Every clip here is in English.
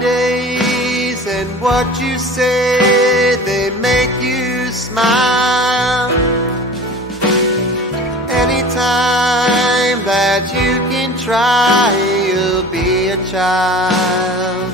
days and what you say, they make you smile. Anytime that you can try, you'll be a child.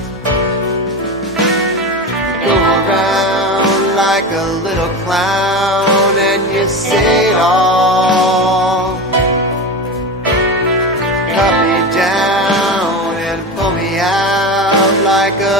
Go around like a little clown and you say it all.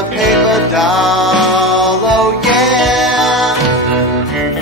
Paper doll. Oh yeah.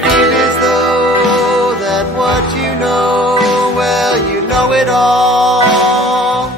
Feel as though that what you know, well, you know it all.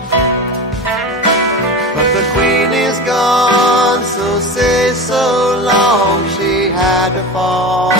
But the queen is gone, so say so long, she had to fall.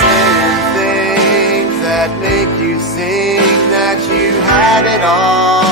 Saying things that make you sing that you had it all.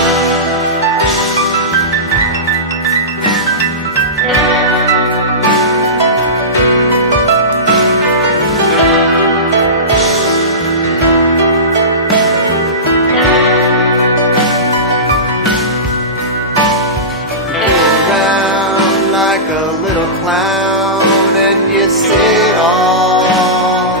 little clown and you say it all.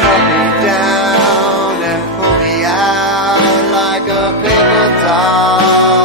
Cut me down and pull me out like a paper doll.